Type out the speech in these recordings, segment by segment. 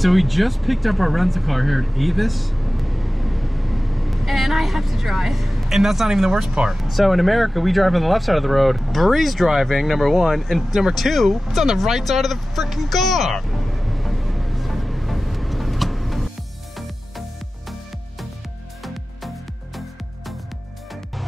So we just picked up our rental car here at Avis. And I have to drive. And that's not even the worst part. So in America, we drive on the left side of the road. Bri's driving, number one. And number two, it's on the right side of the freaking car.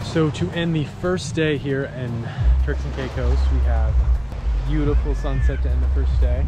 So to end the first day here in Turks and Caicos, we have beautiful sunset to end the first day.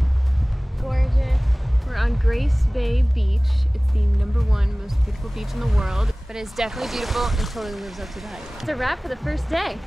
Gorgeous. We're on Grace Bay Beach. It's the number one most beautiful beach in the world, but it's definitely beautiful and totally lives up to the hype. It's a wrap for the first day.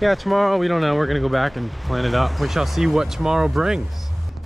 Yeah, tomorrow, we don't know. We're gonna go back and plan it up. We shall see what tomorrow brings.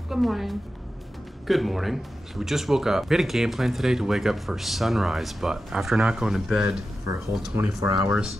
Good morning. Good morning. So we just woke up. We had a game plan today to wake up for sunrise, but after not going to bed for a whole 24 hours,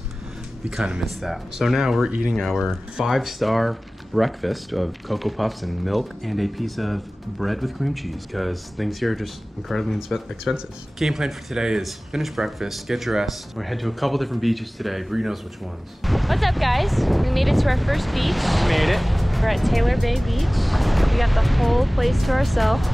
we kind of missed that. So now we're eating our five-star breakfast of Cocoa Puffs and milk and a piece of bread with cream cheese because things here are just incredibly expensive. Game plan for today is finish breakfast, get dressed. We're head to a couple different beaches today. Bri knows which ones. What's up guys? We made it to our first beach. We made it. We're at Taylor Bay Beach. We got the whole place to ourselves.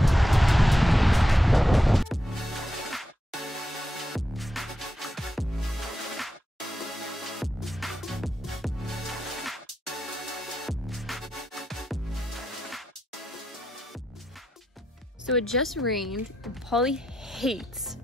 So it just rained and Paulie hates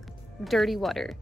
dirty water.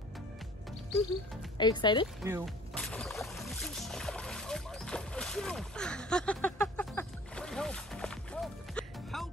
Mm-hmm. Are you excited? No. Help!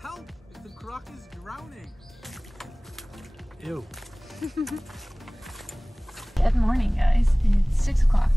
Help! The croc is drowning. Ew. Good morning, guys. It's six o'clock.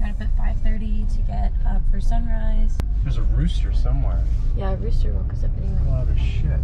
Got up at 5:30 to get up for sunrise. There's a rooster somewhere. Yeah, a rooster woke us up anyway. A lot of shit.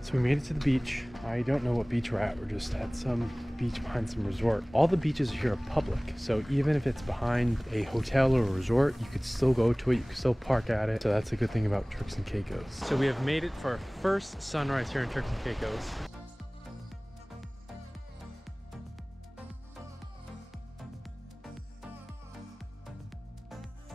So we made it to the beach. I don't know what beach we're at. We're just at some beach behind some resort. All the beaches here are public. So even if it's behind a hotel or a resort, you could still go to it. You could still park at it. So that's a good thing about Turks and Caicos. So we have made it for our first sunrise here in Turks and Caicos.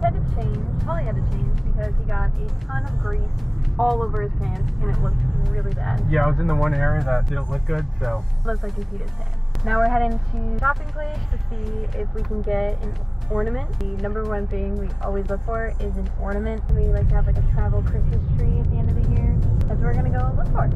Just had to change. Paulie had to change because he got a ton of grease all over his pants and it looked really bad. Yeah, I was in the one area that didn't look good, so. Looks like he peed his pants. Now we're heading to shopping place to see if we can get an ornament. The number one thing we always look for is an ornament. We like to have like a travel Christmas tree at the end of the year. That's what we're gonna go look for.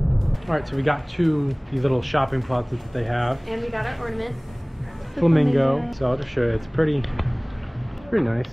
All right, so we got two these little shopping plazas that they have. And we got our ornament. The Flamingo. So I'll just show you. It's pretty, pretty nice.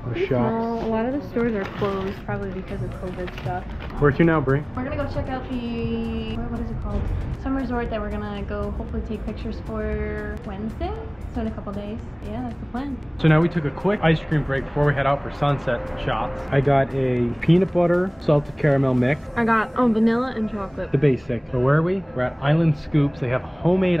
The Pretty shops. small. A lot of the stores are closed, probably because of COVID stuff. Where to now, Bri? We're gonna go check out the what what is it called? Some resort that we're gonna go hopefully take pictures for Wednesday. So in a couple days. Yeah, that's the plan. So now we took a quick ice cream break before we head out for sunset shots. I got a peanut butter salted caramel mix, I got um, vanilla and chocolate. the basic. So where are we? We're at Island Scoops. They have homemade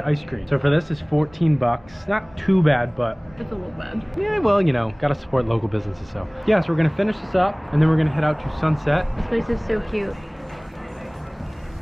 ice cream. So for this is 14 bucks. Not too bad, but It's a little bad. yeah, well, you know, gotta support local businesses. So yeah, so we're gonna finish this up and then we're gonna head out to sunset. This place is so cute.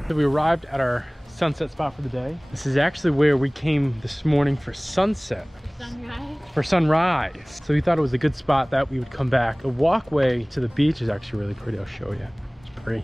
So we arrived at our sunset spot for the day. This is actually where we came this morning for sunset. Sunrise. for sunrise. So we thought it was a good spot that we would come back. The walkway to the beach is actually really pretty. I'll show you. It's pretty.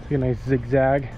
It's like a nice zigzag.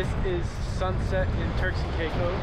This is sunset in Turks and Caicos.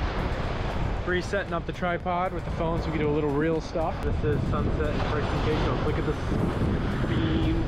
Bri setting up the tripod with the phone so we can do a little real stuff. This is sunset in Turks and Caicos. Look at this beam.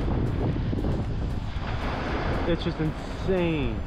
It's just insane.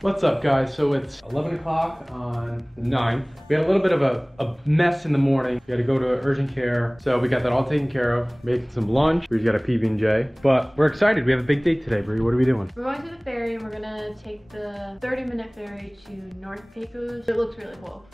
What's up guys? So it's 11 o'clock on the 9th. We had a little bit of a, a mess in the morning. We had to go to urgent care. So we got that all taken care of. Making some lunch. We just got a PB&J. But we're excited. We have a big date today, Bri. What are we doing? We're going to the ferry and we're gonna take the 30 minute ferry to North Caicos. It looks really cool.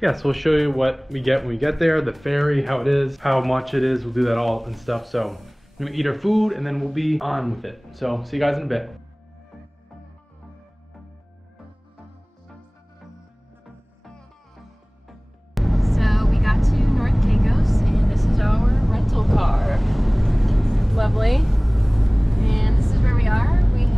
Yeah, so we'll show you what we get when we get there, the ferry, how it is, how much it is. We'll do that all and stuff. So we're gonna eat our food and then we'll be on with it. So see you guys in a bit.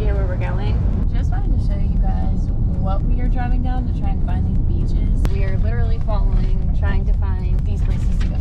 Idea where we're going. Just wanted to show you guys what we are driving down to try and find these beaches. We are literally following, trying to find these places to go.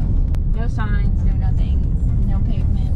No signs, no nothing, no pavement.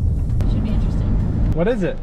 Should be interesting. What is it?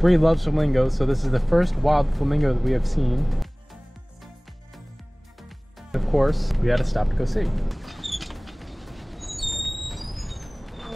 Bree loves flamingos, so this is the first wild flamingo that we have seen. Of course, we had to stop to go see.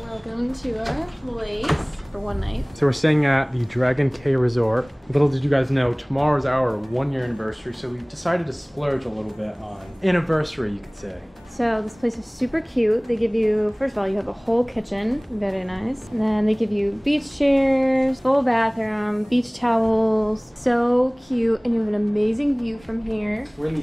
Welcome to our place for one night. So we're staying at the Dragon Cay Resort. Little did you guys know, tomorrow's our one year anniversary, so we decided to splurge a little bit on anniversary, you could say. So this place is super cute. They give you, first of all, you have a whole kitchen, very nice. And then they give you beach chairs, full bathroom, beach towels, so cute. And you have an amazing view from here. We're in the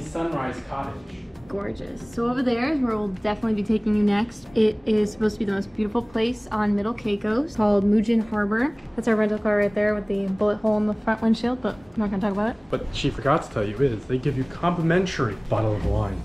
Sunrise Cottage. Gorgeous. So over there is where we'll definitely be taking you next. It is supposed to be the most beautiful place on Middle Caicos called Mudjin Harbor. That's our rental car right there with the bullet hole in the front windshield, but I'm not gonna talk about it. But she forgot to tell you is they give you complimentary bottle of wine.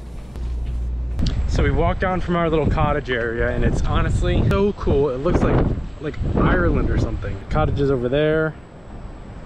So we walked down from our little cottage area and it's honestly so cool. It looks like like Ireland or something. Cottages over there,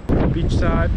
beachside.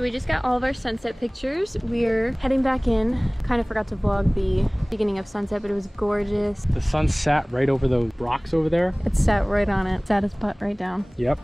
So we just got all of our sunset pictures. We're heading back in. Kind of forgot to vlog the beginning of sunset, but it was gorgeous. The sun sat right over those rocks over there. It sat right on it. Sat his butt right down. Yep.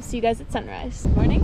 See you guys at sunrise. Morning.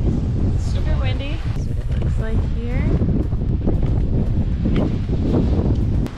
It's Super windy. That's what it looks like here.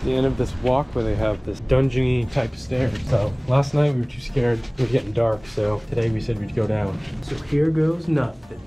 the end of this walk where they have this dungeony type stairs. So last night we were too scared. It was getting dark, so today we said we'd go down. So here goes nothing.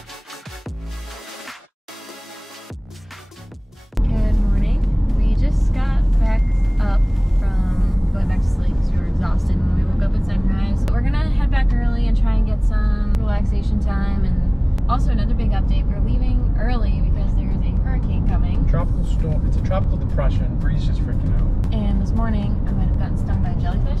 Tropical depression. Breeze just freaking out. And this morning I might have gotten stung by a jellyfish.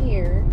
Here,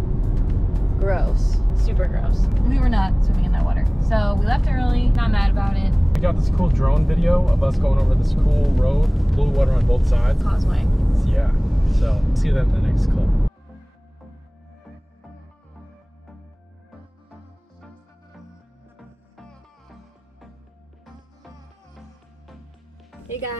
gross, super gross. We were not swimming in that water, so we left early. Not mad about it. We got this cool drone video of us going over this cool road, blue water on both sides. Causeway. Yeah. So see that in the next clip.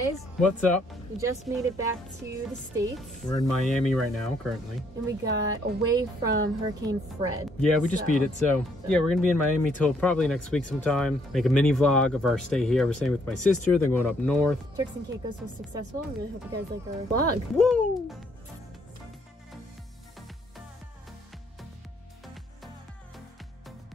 Guys, What's up? we just made it back to the States. We're in Miami right now, currently. And we got away from Hurricane Fred. Yeah, we just beat it. So yeah, we're gonna be in Miami till probably next week sometime. Make a mini vlog of our stay here. We're staying with my sister, then going up north. Turks and Caicos was successful. We really hope you guys like our vlog. Woo!